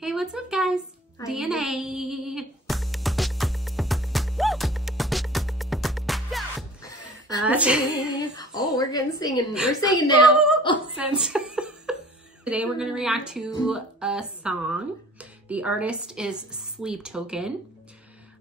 Hey, what's up, guys? Hi. DNA. Uh, oh, we're getting singing. We're singing now. Sense. Today we're going to react to a song. The artist is Sleep Token.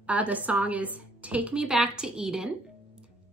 Uh, the song is Take Me Back to Eden,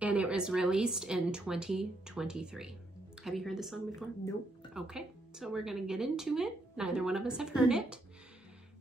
and it was released in 2023. Have you heard the song before? Nope. Okay, so we're going to get into it. Neither one of us have heard it.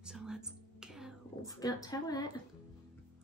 So let's go. Let's get to it.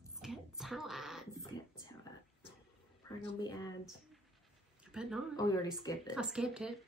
Let's get to it. Let's get to it. Probably gonna be ads. But not. Oh, you already skipped it. I skipped it.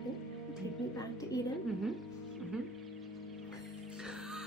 Okay. Take me back to Eden. Mm-hmm.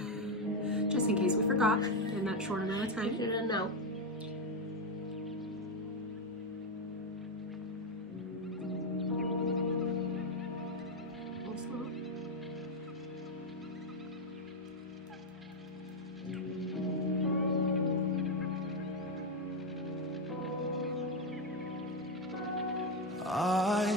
Mm-hmm. Just in case we forgot in that short amount of time. Should have know.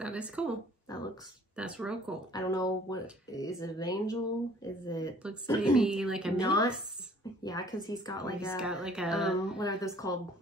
That is cool. That looks. That's real cool. I don't know what is it. An angel? Is it Looks maybe like a not? mix. Yeah, because he's got like He's a. got like a um, what are those called?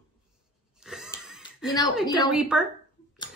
You know, like you the know. Reaper.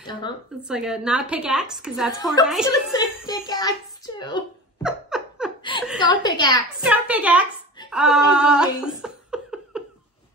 Uh huh. It's like a not a pickaxe because that's I Fortnite. was gonna say pickaxe too. Not pickaxe. a pickaxe. Uh,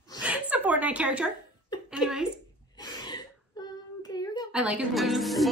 it's a Fortnite character. Anyways, Uh, okay, here we go. I like his voice.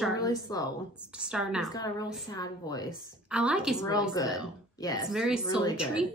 Starting. really slow. to start He's got a real sad voice. I like his real voice good. though. Yes, It's very really sultry.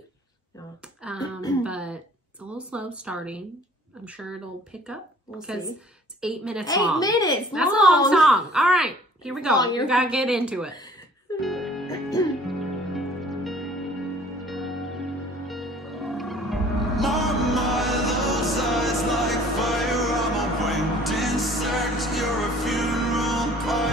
Yeah. Um, but it's a little slow starting. I'm sure it'll pick up We'll because it's eight minutes Eight long. minutes. That's a long song. All right, here we go. Long, We you're- gotta get into it.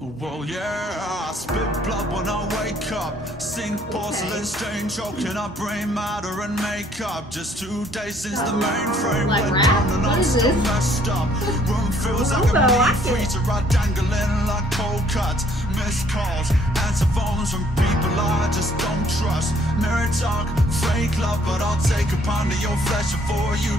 Well, yeah, I spit blood when I wake up. Sink porcelain stain, choking up brain matter and makeup. Just two days since the mainframe Like went down and I'm still this? messed up. Room feels like a meat freezer, I dangling like cold cuts. Missed calls, answer phones from people I just don't trust. Mirror talk, fake love, but I'll take a pound of your flesh before you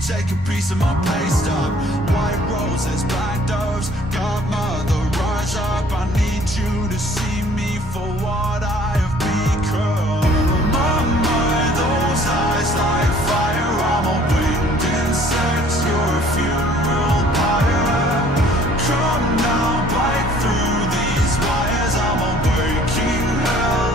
take a piece of my pay stub. White roses, black doves, godmother, up. I need you to see me for what I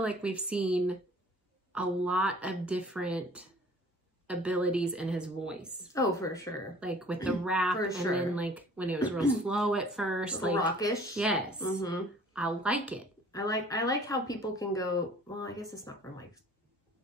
feel like we've seen a lot of different abilities in his voice. Oh, for sure. Like with the rap, For and sure. then like when it was real slow at first. Like, Rockish. yes, hmm I like it. I like I like how people can go. Well, I guess it's not from like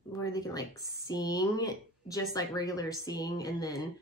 where they can like sing, just like regular sing, and then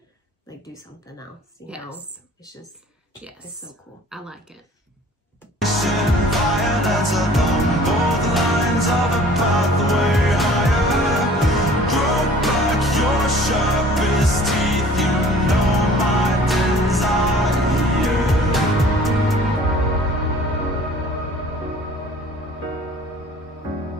like do something else. You know, Yes. it's just Yes, it's so cool. I like it. Violence along both lines of a pathway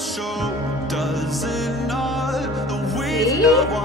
show, does it not? That we've See?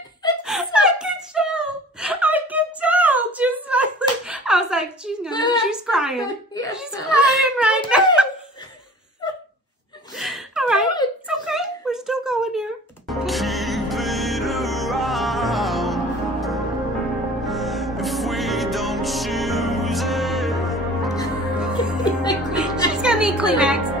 Need Kleenex.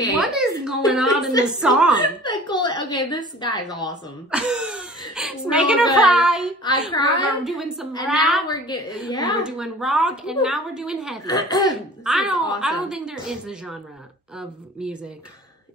Okay. What is going on in this song. Okay, this guy's awesome. It's Real making her good. cry. I cried. we're doing some And now we're getting yeah. We yeah. were doing rock, and now we're doing heavy. I don't. I don't think there is a genre of music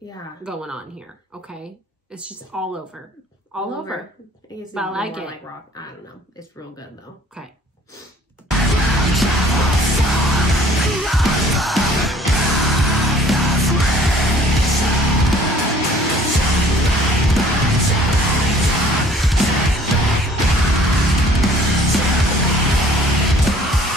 Yeah. going on here. Okay, it's just all over, all, over. I But I like it. Like rock. I don't know. It's real good though. Okay.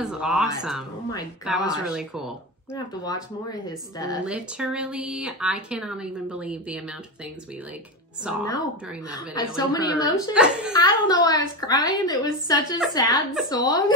Was lot. awesome. Oh my god. That was really cool. I'm gonna have to watch more of his stuff. Literally, I cannot even believe the amount of things we like saw know. during that video. I had so many emotions. I don't know why I was crying. It was such a sad song.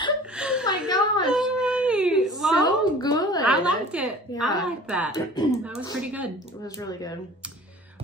oh my gosh. Well, so good. I liked it. I liked that. That was pretty good. It was really good.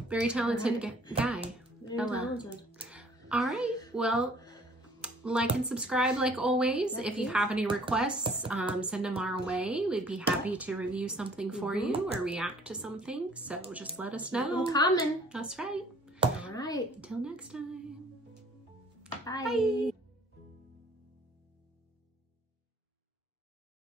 Very talented gu- guy. Very Hello. talented. All right. Well, like and subscribe like always. Thank if you you. have any requests, um, send them our way. We'd be happy to review something for Mhm. you or react to something. So just let us No know. common. That's right. All right. Until next time. Bye.